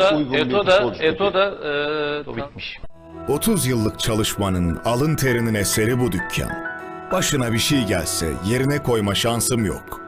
Eto da, Eto da, futbolcu Eto da e, O bitmiş. 30 yıllık çalışmanın, alın terinin eseri bu dükkan. Başına bir şey gelse yerine koyma şansım yok.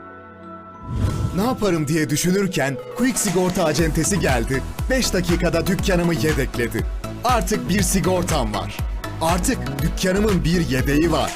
Ne yaparım diye düşünürken Quick Sigorta acentesi geldi. 5 dakikada dükkanımı yedekledi. Artık bir sigortam var. Artık dükkanımın bir yedeği var.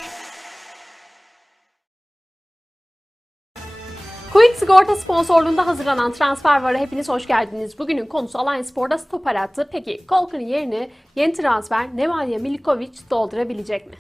Quick Sigorta sponsorluğunda hazırlanan transfer varı hepiniz hoş geldiniz. Bugünün konusu Alliance Spor'da stoper attı. Peki Kolkır'ın yerini yeni transfer Nemanja Milikovic doldurabilecek mi?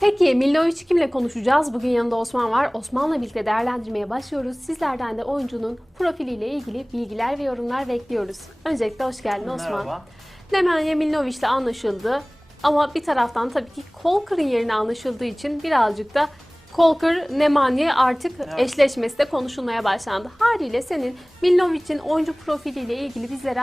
Peki Milinovic kimle konuşacağız? Bugün yanında Osman var. Osman'la birlikte değerlendirmeye başlıyoruz. Sizlerden de oyuncunun profiliyle ilgili bilgiler ve yorumlar bekliyoruz. Öncelikle hoş geldin Osman. Merhaba. Nemanja Milinovic ile anlaşıldı. Ama bir taraftan tabii ki Kolkır'ın yerine anlaşıldığı için birazcık da Kolkır Nemanja artık eşleşmesi de konuşulmaya başlandı. Haliyle senin Milinovic'in oyuncu profiliyle ilgili bizlere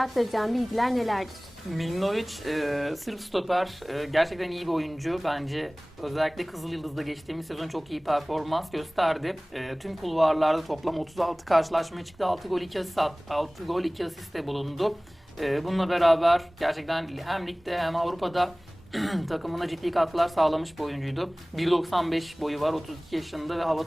aktaracağın bilgiler nelerdir? Milinovic e, Sırp stoper e, gerçekten iyi bir oyuncu. Bence özellikle Kızıl Yıldız'da geçtiğimiz sezon çok iyi performans gösterdi. E, tüm kulvarlarda toplam 36 karşılaşmaya çıktı. 6 gol 2 asist, 6 gol 2 asiste bulundu. E, bununla beraber gerçekten hem ligde hem Avrupa'da takımına ciddi katkılar sağlamış bir oyuncuydu. 1.95 boyu var, 32 yaşında ve hava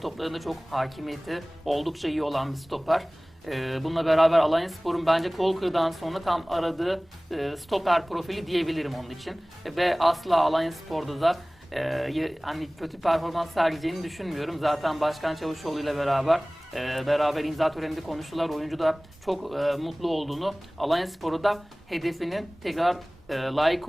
toplarında çok hakimiyeti oldukça iyi olan bir stoper. Ee, Bununla beraber Alanyaspor'un bence Kolkır'dan sonra tam aradığı e, stoper profili diyebilirim onun için. Ve asla Alanyaspor'da da e, hani kötü performans sergileyeceğini düşünmüyorum. Zaten Başkan Çavuşoğlu ile beraber e, beraber imza töreninde konuştular. Oyuncu da çok e, mutlu olduğunu, Alanyaspor'u da hedefinin tekrar e, layık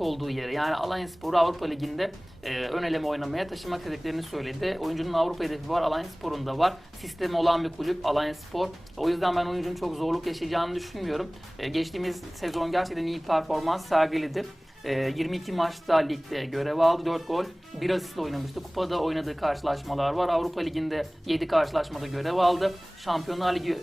olduğu yere yani Alanyaspor'u Avrupa Ligi'nde e, ön eleme oynamaya taşımak istediklerini söyledi. Oyuncunun Avrupa hedefi var, Alanyaspor'un da var. Sistemi olan bir kulüp Alanyaspor. O yüzden ben oyuncunun çok zorluk yaşayacağını düşünmüyorum. E, geçtiğimiz sezon gerçekten iyi performans sergiledi. E, 22 maçta ligde görev aldı. 4 gol, 1 asistle oynamıştı. Kupada oynadığı karşılaşmalar var. Avrupa Ligi'nde 7 karşılaşmada görev aldı. Şampiyonlar Ligi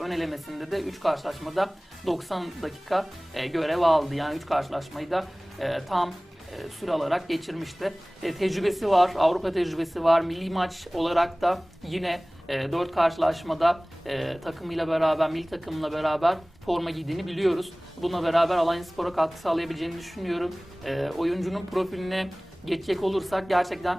ön elemesinde de 3 karşılaşmada 90 dakika e, görev aldı. Yani 3 karşılaşmayı da e, tam e, süre alarak geçirmişti. Tecrübesi var, Avrupa tecrübesi var. Milli maç olarak da yine e, 4 karşılaşmada e, takımıyla beraber, milli takımla beraber forma giydiğini biliyoruz. Bununla beraber Alanyaspor'a katkı sağlayabileceğini düşünüyorum. E, oyuncunun profiline geçecek olursak gerçekten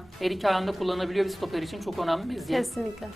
her iki ayağında kullanabiliyor bir stoper için çok önemli bir meziyet. Kesinlikle.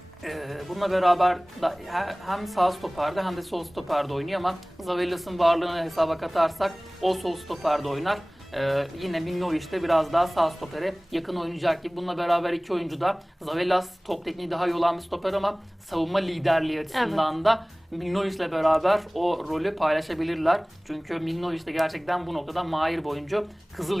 Ee, bununla beraber da he- hem sağ stoperde hem de sol stoperde oynuyor ama Zavellas'ın varlığını hesaba katarsak o sol stoperde oynar. Ee, yine Milinovic de biraz daha sağ stopere yakın oynayacak gibi. Bununla beraber iki oyuncu da Zavellas top tekniği daha iyi olan bir stoper ama savunma liderliği açısından da Milinovic ile beraber o rolü paylaşabilirler. Çünkü Milinovic de gerçekten bu noktada mahir bir oyuncu. Kızıl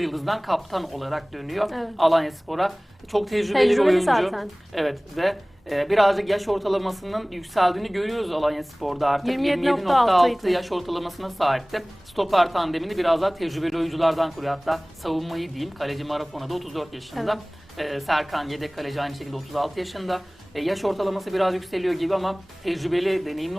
Yıldız'dan kaptan olarak dönüyor Evet. Alanyaspor'a. Çok tecrübeli, bir Tecrübeli oyuncu. zaten. Evet ve e, birazcık yaş ortalamasının yükseldiğini görüyoruz Alanya Spor'da artık. 27.6 27.6 idi. yaş ortalamasına sahipti. Stoper tandemini biraz daha tecrübeli oyunculardan kuruyor. Hatta savunmayı diyeyim. Kaleci Marafona da 34 yaşında. E, Serkan yedek kaleci aynı şekilde 36 yaşında. E, yaş ortalaması biraz yükseliyor gibi ama tecrübeli, deneyimli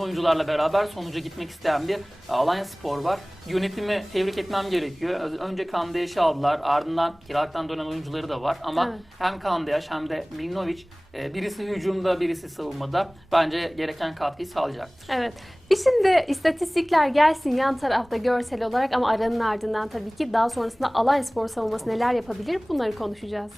oyuncularla beraber sonuca gitmek isteyen bir Alanya Spor var. Yönetimi tebrik etmem gerekiyor. Önce Kandeş'i aldılar. Ardından kiralıktan dönen oyuncuları da var. Ama Evet. hem Kandeş hem de Milinovic e, birisi hücumda, birisi savunmada bence gereken katkıyı sağlayacaktır. Evet. Bir şimdi istatistikler gelsin yan tarafta görsel olarak ama aranın ardından tabii ki daha sonrasında Alliance Spor savunması neler yapabilir bunları konuşacağız.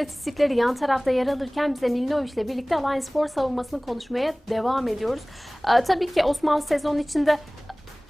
İstatistikleri yan tarafta yer alırken biz de Milinovic ile birlikte Alliance Spor savunmasını konuşmaya devam ediyoruz. Ee, tabii ki Osman sezon içinde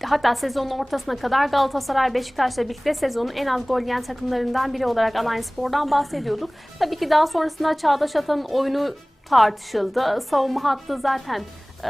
hatta sezonun ortasına kadar Galatasaray Beşiktaş'la birlikte sezonun en az gol yiyen takımlarından biri olarak Alliance Spor'dan bahsediyorduk. Tabii ki daha sonrasında Çağdaş Atan'ın oyunu tartışıldı. Savunma hattı zaten e,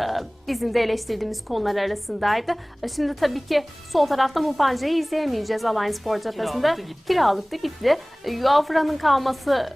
bizim de eleştirdiğimiz konular arasındaydı. E, Şimdi tabii ki sol tarafta Mupanca'yı izleyemeyeceğiz Alliance Spor cephesinde. Kiralıktı gitti. Kiralıktı gitti. E, Yuafra'nın kalması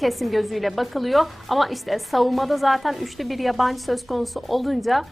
kesim gözüyle bakılıyor. Ama işte savunmada zaten üçlü bir yabancı söz konusu olunca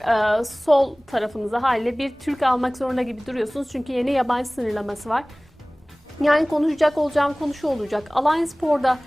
e, sol tarafınıza haliyle bir Türk almak zorunda gibi duruyorsunuz. Çünkü yeni yabancı sınırlaması var. Yani konuşacak olacağım konu şu olacak. Alliance Spor'da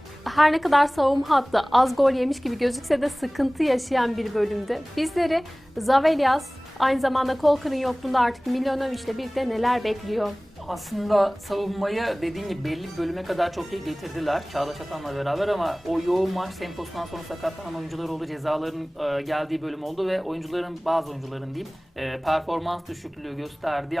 her ne kadar savunma hattı az gol yemiş gibi gözükse de sıkıntı yaşayan bir bölümde. Bizleri Zavelias aynı zamanda Kolkar'ın yokluğunda artık Milanovic ile birlikte neler bekliyor? Aslında savunmayı dediğin gibi belli bir bölüme kadar çok iyi getirdiler Çağdaş Atan'la beraber ama o yoğun maç temposundan sonra sakatlanan oyuncular oldu. Cezaların e, geldiği bölüm oldu ve oyuncuların bazı oyuncuların diyeyim e, performans düşüklüğü gösterdiği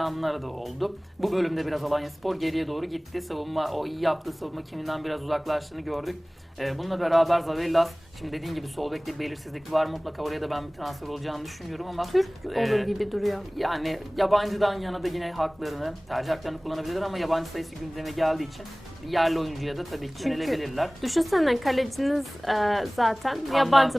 anları da oldu. Bu bölümde biraz Alanya Spor geriye doğru gitti. Savunma o iyi yaptığı savunma kiminden biraz uzaklaştığını gördük. E, bununla beraber Zavellas şimdi dediğin gibi sol bekte bir belirsizlik var mutlaka oraya da ben bir transfer olacağını düşünüyorum ama Türk olur Ee, gibi duruyor. yani yabancıdan yana da yine haklarını, tercih haklarını kullanabilirler ama yabancı sayısı gündeme geldiği için yerli oyuncuya da tabii ki yönelebilirler. Düşünsene kaleciniz e, zaten Tandem yabancı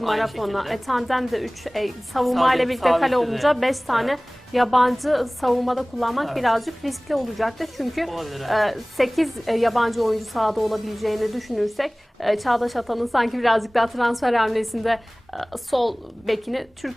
şekilde. E, tandem de 3 e, savunma ile birlikte kale olunca 5 tane Evet. yabancı savunmada kullanmak Evet. birazcık riskli olacaktır. Çünkü Olabilir. evet. 8 yabancı oyuncu sahada olabileceğini düşünürsek e, Çağdaş Atan'ın sanki birazcık daha transfer hamlesinde e, sol bekini Türk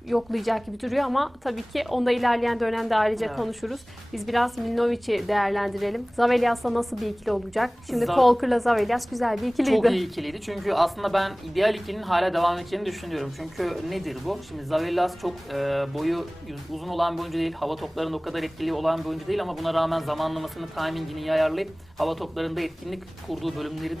yoklayacak gibi duruyor ama tabii ki onda ilerleyen dönemde ayrıca Evet. konuşuruz. Biz biraz Milinovic'i değerlendirelim. Zavelias'la nasıl bir ikili olacak? Şimdi Zav- Kolkır'la Zavelias güzel bir ikiliydi. Çok iyi ikiliydi. Çünkü aslında ben ideal ikilinin hala devam edeceğini düşünüyorum. Çünkü nedir bu? Şimdi Zavellas çok e, boyu uzun olan bir oyuncu değil. Hava toplarında o kadar etkili olan bir oyuncu değil ama buna rağmen zamanlamasını, timingini iyi ayarlayıp hava toplarında etkinlik kurduğu bölümleri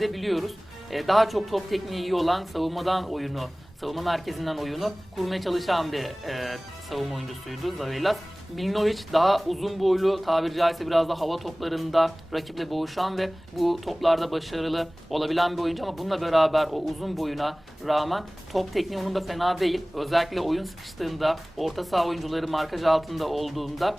de biliyoruz. E, daha çok top tekniği iyi olan savunmadan oyunu, savunma merkezinden oyunu kurmaya çalışan bir e, savunma oyuncusuydu Zavellas. Milinovic daha uzun boylu, tabiri caizse biraz da hava toplarında rakiple boğuşan ve bu toplarda başarılı olabilen bir oyuncu ama bununla beraber o uzun boyuna rağmen top tekniği onun da fena değil. Özellikle oyun sıkıştığında, orta saha oyuncuları markaj altında olduğunda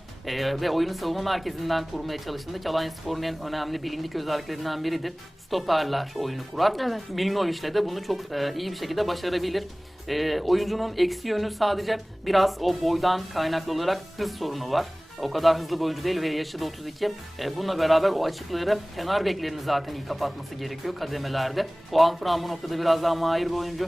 e, ve oyunu savunma merkezinden kurmaya çalıştığında ki Alanya Spor'un en önemli bilindik özelliklerinden biridir. Stoperler oyunu kurar. Evet. Milinovic'le de bunu çok e, iyi bir şekilde başarabilir. E, oyuncunun eksi yönü sadece biraz o boydan kaynaklı olarak hız sorunu var. O kadar hızlı bir oyuncu değil ve yaşı da 32. E, bununla beraber o açıkları kenar beklerini zaten iyi kapatması gerekiyor kademelerde. Juan Fran bu noktada biraz daha mahir bir oyuncu.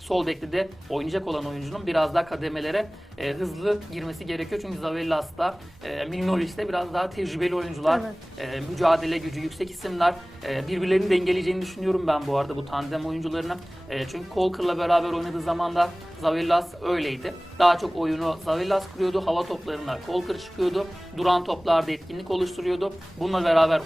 Sol bekli de oynayacak olan oyuncunun biraz daha kademelere e, hızlı girmesi gerekiyor. Çünkü Zavellas da e, Milinovic de biraz daha tecrübeli oyuncular. Evet. E, mücadele gücü yüksek isimler. E, birbirlerini dengeleyeceğini düşünüyorum ben bu arada bu tandem oyuncularını. E, çünkü Kolker'la beraber oynadığı zaman da Zavellas öyleydi. Daha çok oyunu Zavellas kuruyordu. Hava toplarına Kolker çıkıyordu. Duran toplarda etkinlik oluşturuyordu. Bununla beraber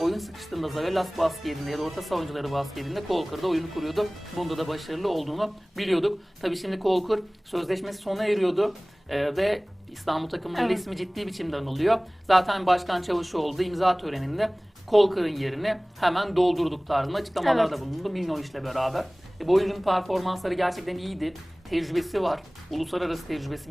oyun sıkıştığında Zavellas baskı yediğinde ya da orta saha oyuncuları baskı yediğinde Kolker da oyunu kuruyordu. Bunda da başarılı olduğunu biliyorduk. Tabii şimdi Kolker sözleşmesi sona eriyordu. E, ve İstanbul takımlarıyla Evet. ismi ciddi biçimde anılıyor. Zaten Başkan Çavuşoğlu da imza töreninde Kolkar'ın yerini hemen doldurduk tarzında açıklamalarda bulundu Milnovic'le beraber. E, bu oyuncunun performansları gerçekten iyiydi. Tecrübesi var. Uluslararası tecrübesi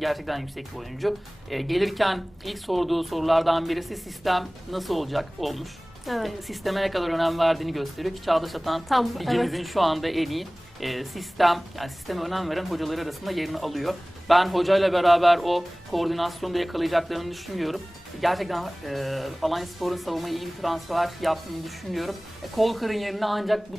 gerçekten yüksek bir oyuncu. E, gelirken ilk sorduğu sorulardan birisi sistem nasıl olacak olmuş. Evet. E, sisteme ne kadar önem verdiğini gösteriyor ki Çağdaş Atan Tam, ligimizin şu anda en iyi e, sistem, yani sisteme önem veren hocalar arasında yerini alıyor. Ben hocayla beraber o koordinasyonda yakalayacaklarını düşünüyorum. Gerçekten e, Alanya Spor'un savunmaya iyi bir transfer yaptığını düşünüyorum. E, Kolkar'ın yerine ancak bu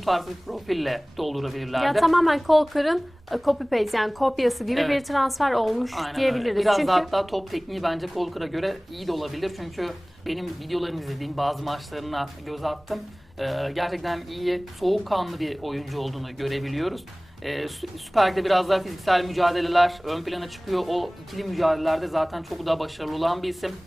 tarz bir profille doldurabilirlerdi. Ya tamamen Kolkar'ın e, copy paste yani kopyası gibi Evet. bir transfer olmuş Aynen öyle. diyebiliriz. Biraz Çünkü hatta top tekniği bence Kolkar'a göre iyi de olabilir. Çünkü benim videolarını izlediğim bazı maçlarına göz attım. Ee, gerçekten iyi, soğukkanlı bir oyuncu olduğunu görebiliyoruz. Ee, Sü- Süper Lig'de biraz daha fiziksel mücadeleler ön plana çıkıyor. O ikili mücadelelerde zaten çok daha başarılı olan bir isim.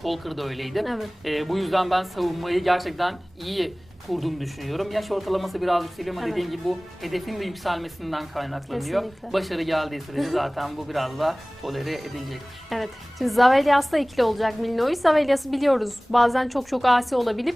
Kolkır da öyleydi. Evet. Ee, bu yüzden ben savunmayı gerçekten iyi kurduğunu düşünüyorum. Yaş ortalaması biraz yükseliyor ama Evet. dediğim gibi bu hedefin de yükselmesinden kaynaklanıyor. Kesinlikle. Başarı geldiği sürece zaten bu biraz daha tolere edilecektir. Evet. Şimdi Zavelias'la ikili olacak Milinovic. Zavelias'ı biliyoruz. Bazen çok çok asi olabilip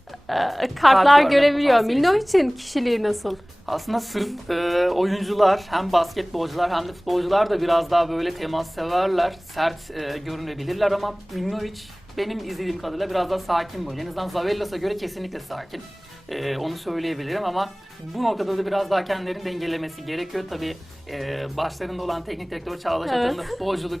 e, kartlar görme görebiliyor. Milinovic'in kişiliği nasıl? Aslında Sırp e, oyuncular hem basketbolcular hem de futbolcular da biraz daha böyle temas severler, sert e, görünebilirler ama Milinovic benim izlediğim kadarıyla biraz daha sakin böyle. En azından Zavellas'a göre kesinlikle sakin. E, onu söyleyebilirim ama bu noktada da biraz daha kendilerini dengelemesi gerekiyor. Tabii e, başlarında olan teknik direktör Çağdaş Evet. Atan'ın futbolculuk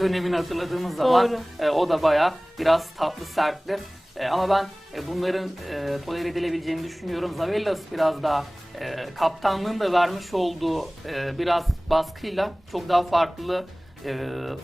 dönemini hatırladığımız zaman Doğru. e, o da bayağı biraz tatlı sertti. E, ama ben e, bunların e, tolere edilebileceğini düşünüyorum. Zavellas biraz daha e, kaptanlığın da vermiş olduğu e, biraz baskıyla çok daha farklı e,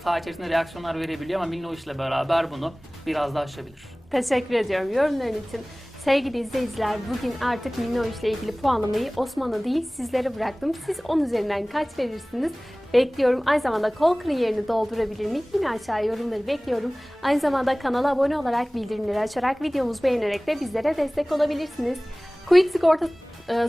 saha içerisinde reaksiyonlar verebiliyor ama Milinovic ile beraber bunu biraz daha aşabilir. Teşekkür ediyorum yorumların için. Sevgili izleyiciler bugün artık Milinovic ile ilgili puanlamayı Osman'a değil sizlere bıraktım. Siz 10 üzerinden kaç verirsiniz? Bekliyorum. Aynı zamanda kol yerini doldurabilir mi? Yine aşağıya yorumları bekliyorum. Aynı zamanda kanala abone olarak bildirimleri açarak videomuzu beğenerek de bizlere destek olabilirsiniz. Quick Sigorta e,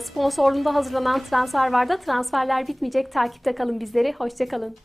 sponsorluğunda hazırlanan transfer var da transferler bitmeyecek. Takipte kalın bizleri. Hoşçakalın.